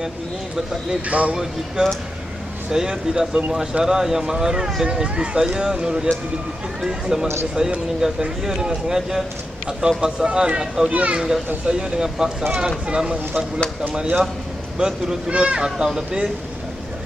dengan ini bertaklid bahawa jika saya tidak bermuasyarah yang ma'aruf dengan isteri saya Nurul Yati binti Kifli sama ada saya meninggalkan dia dengan sengaja atau paksaan atau dia meninggalkan saya dengan paksaan selama 4 bulan kamariah berturut-turut atau lebih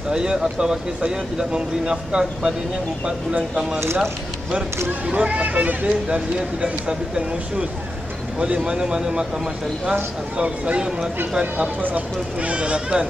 saya atau wakil saya tidak memberi nafkah kepadanya 4 bulan kamariah berturut-turut atau lebih dan dia tidak disabitkan nusyus oleh mana-mana mahkamah syariah atau saya melakukan apa-apa kemudaratan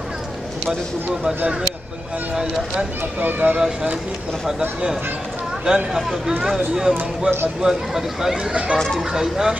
kepada tubuh badannya penganiayaan atau darah syahid terhadapnya. Dan apabila dia membuat aduan kepada kadi atau hakim syariah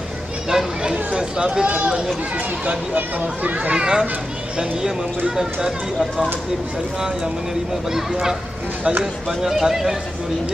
dan jika sabit aduannya di sisi kadi atau hakim syariah dan dia memberikan kadi atau hakim syariah yang menerima bagi pihak saya sebanyak RM10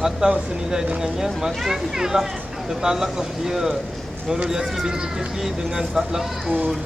atau senilai dengannya maka itulah tertalaklah dia Nurul Yati binti Kifli dengan taklak full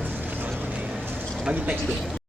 Bagi teks tu.